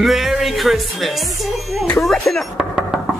Merry Christmas. Corinna!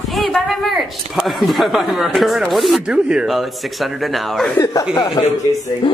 Hey, buy my merch. Buy my merch. Corinna, what do you do here? Well, it's 600 an hour. no kissing.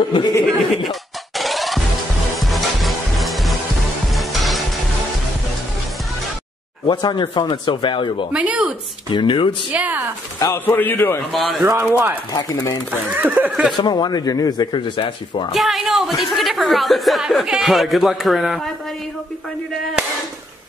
What's on your phone that's so valuable? My nudes. Your nudes? Yeah. Alex, what are you doing? I'm on it. You're on what? Hacking the mainframe. if someone wanted your news, they could have just asked you for them. Yeah, I know, but they took a different route this time, okay? All right, good luck, Corinna. Bye, buddy. Hope you find your dad.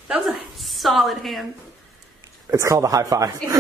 That was a solid hand. It's called a high five. That's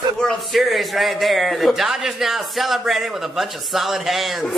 the World Series right there. The Dodgers now celebrating with a bunch of solid hands.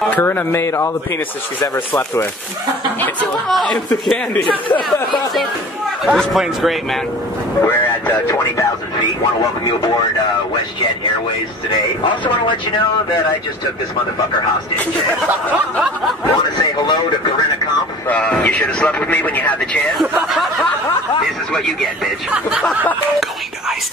Corinna made all the penises she's ever slept with. Into them all. It's the candy. this plane's great, man. We're at uh, 20,000 feet. Want to welcome you aboard uh, WestJet Airways today. Also want to let you know that I just took this motherfucker hostage. want to say hello to Corinna Kopf. Uh, you should have slept with me when you had the chance. this is what you get, bitch. I'm Going to ice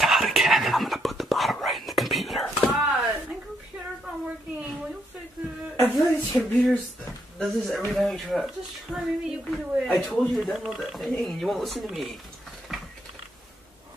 out again. I'm gonna put the bottle right in the computer. God, my computer's not working. Will you fix it? I feel like this computer's does this every time you try. Just try. Maybe you can do it. I told you to download that thing, and you won't listen to me.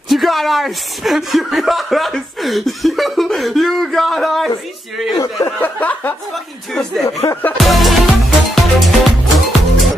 You got ice! You got ice! You, you got Are ice! you serious right? It's fucking Tuesday.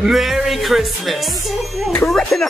Merry Christmas. Corinna!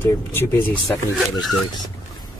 They're too busy sucking each other's dicks.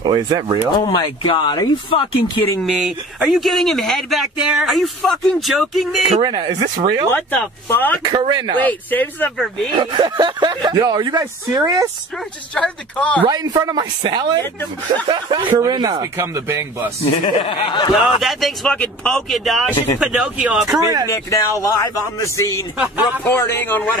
Wait, is that real? Oh my god, are you fucking kidding me? Are you giving him head back there? Are you fucking joking me? Corinna, is this real? What the fuck? Corinna! Wait, save some for me. Yo, are you guys serious? Just drive the car. Right in front of my salad? Get the- Corinna! Become the bang bus. Yo, that thing's fucking poking, dog. It's Pinocchio on Correct. Big Nik now, live on the scene, reporting on what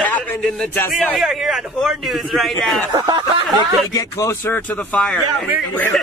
happened in the Tesla. We are, here on Horn News right now. Nick, can you get closer to the fire? Yeah, we're, Nick,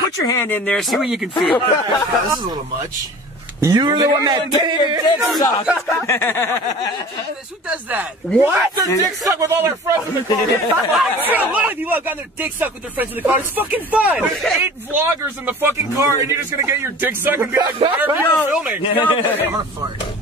put your hand in there, see what you can feel. this is a little much. You were the one that did it! Who does that? What? Their dick suck with all their friends in the car. I'm sure a lot of people have gotten their dick sucked with their friends in the car. It's fucking fun. There's eight vloggers in the fucking car, and you're just gonna get your dick sucked and be like, why are you filming?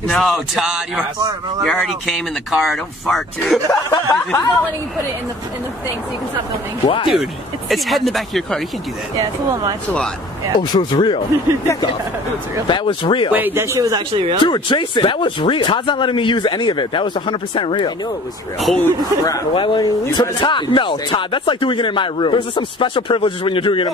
No, Todd, you, you already came in the car. Don't fart, too. I'm not letting you put it in the in the thing so you can stop filming. Why? Dude, It's it's too head in the back of your car. You can't do that. Yeah, it's a little much. It's a lot. Oh, so it's real. that was real. Wait, that shit was actually real? Dude, Jason, that was real. Todd's not letting me use any of it. That was 100% real. I know it was real. Holy crap. Why won't you leave? So Todd, no, Todd, that's like doing it in my room. There's some special privileges when you're doing it in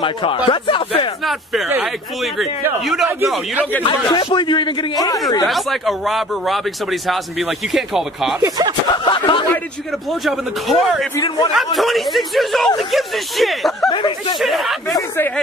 my car. That's not fair. That's not fair. I fully agree. fair. You don't know. You don't get to I can't that. believe you're even getting angry. That's like a robber robbing somebody's house and being like, you can't call the cops. Why did you get a blowjob in the car if you didn't want to? I'm 26 years old. Who gives a shit? Maybe say, maybe say,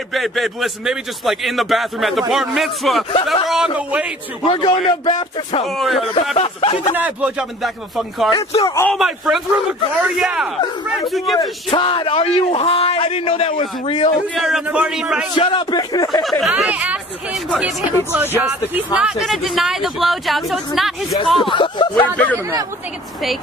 hey, babe, babe, listen, maybe just like in the bathroom at the bar mitzvah that we're on the way to. by We're the going way. to baptism. Oh, yeah, the baptism. You deny a blowjob in the back of a fucking car? If they're all my friends were in the car, yeah. friends. Who gives a shit? Todd, are you high? I didn't know that was real. We are reporting right Shut up, Ignis. I asked him to give him a blowjob. He's not gonna deny the blowjob, so it's not his fault. Way So the bigger than internet will think it's fake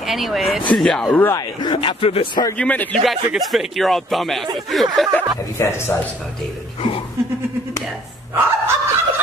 anyways. Yeah, right. After this argument, if you guys think it's fake, you're all dumbasses. Have you fantasized about David? yes.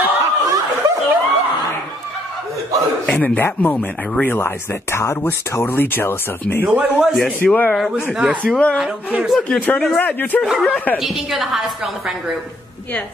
And in that moment, I realized that Todd was totally jealous of me. No, I wasn't. yes, you were. I was not. Yes, you were. I don't care. Look, you're turning red. You're turning red. Do you think you're the hottest girl in the friend group? Yes.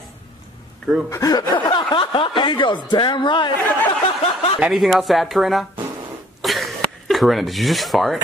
Group. he goes, damn right. Anything else to add, Corinna? Corinna, did you just fart?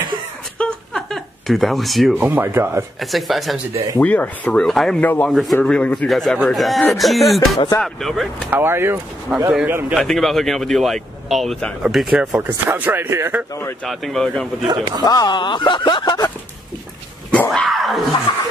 Dude, that was you. Oh my god. That's like five times a day. We are through. I am no longer third wheeling with you guys ever again. What's up? Dobrik? How are you? I'm Dave. I think about hooking up with you like all the time. Uh, be careful, because Tom's right here. Don't worry, Todd. Think about hooking up with you too.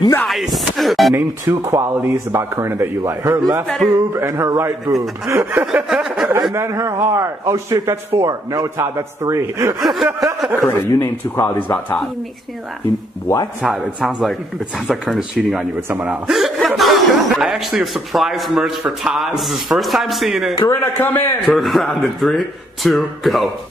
Nice! Name two qualities about Corinna that you like. Her left boob and her right boob. and then her heart. Oh shit, that's four. No, Todd, that's three. Corinna, you name two qualities about Todd. He makes me laugh. You- What? Todd, it sounds like it sounds like Corinna's cheating on you with someone else. I actually have surprise merch for Todd. This is his first time seeing it. Corinna, come in! Turn around in three, two, go.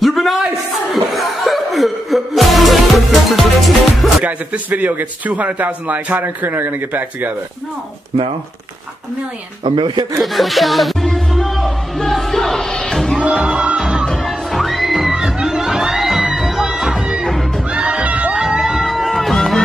You've been nice! But guys, if this video gets 200,000 likes, Todd and Corinna are gonna get back together. No. No? A million. A million?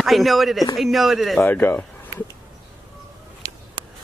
I know what it is. I know what it is. I go.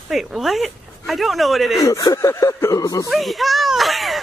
Wait, what? I don't know what it is. Wait, how?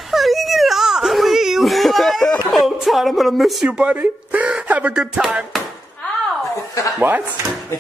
How do you get it off? Wait, what? Oh, Todd, I'm gonna miss you, buddy. Have a good time. What?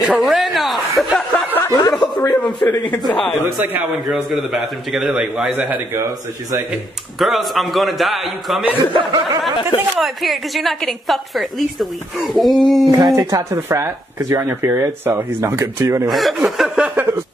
Corinna! Look at all three of them fitting inside. It looks like how when girls go to the bathroom together, like Liza had to go, so she's like, hey, girls, I'm gonna die, you coming? in? Good thing I'm on my period because you're not getting fucked for at least a week. Can I take Todd to the frat? Because you're on your period, so he's no good to you anyway.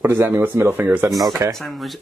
what does that mean? What's the middle finger? Is that an okay?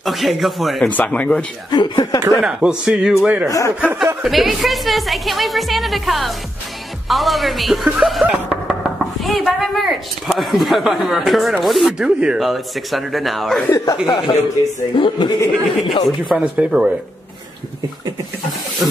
Okay, go for it. In sign language? Yeah. Corinna, we'll see you later. Merry Christmas! I can't wait for Santa to come. All over me. Hey, buy my merch. Bye bye, Merch. Corinna, what do you do here? Well, it's 600 an hour. no kissing. Where'd you find this paperweight? Just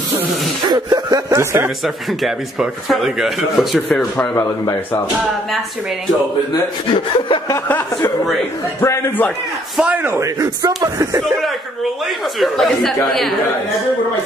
kidding. It's stuff from Gabbie's book. It's really good. What's your favorite part about living by yourself? Uh, masturbating. Dope, isn't it? It's great. Brandon's like, finally, somebody. Someone I can relate to. Like a step- yeah. What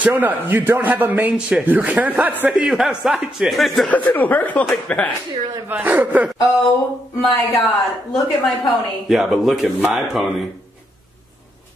Jonah, you don't have a main chick. You cannot say you have side chicks. It doesn't work like that. You're really funny. oh my god. Look at my pony. Yeah, but look at my pony.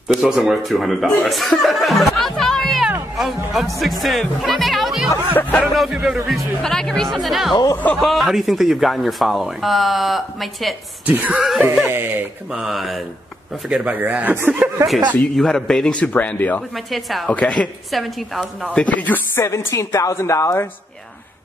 This wasn't worth two hundred dollars. How tall are you? I'm, I'm 6'10. Can I make out with you? I don't know if you'll be able to reach me. But I can reach something else. How do you think that you've gotten your following? Uh, my tits. hey, come on. Don't forget about your ass. okay, so you, you had a bathing suit brand deal. With my tits out. Okay. $17,000. They dollars. paid you seventeen thousand dollars. Yeah.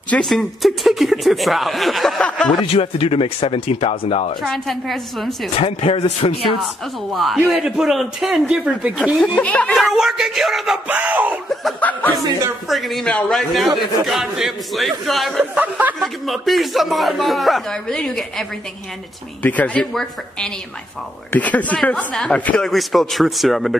Jason, t- take your tits out. what did you have to do to make seventeen thousand dollars? Trying ten pairs of swimsuits. Ten pairs of swimsuits. Yeah, that was a lot. You had to put on 10 different bikinis. They're working you to the bone! I see their friggin' email right now. These goddamn slave drivers. I'm gonna give them a piece of my mind. So I really do get everything handed to me. Because I didn't work for any of my followers. Because but I love them. I feel like we spilled truth serum into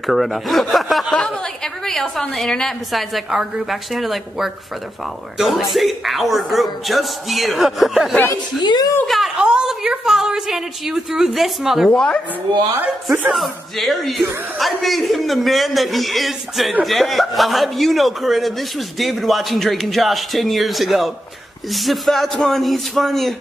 Corinna. no, but like everybody else on the internet besides like our group actually had to like work for their followers. Don't Like, say our group, just you. Bitch, you got all of your followers handed to you through this mother. what? What? How dare you? I made him the man that he is today. I'll have you know, Corinna, this was David watching Drake and Josh 10 years ago. This is a fat one. He's funny.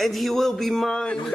And he will be mine.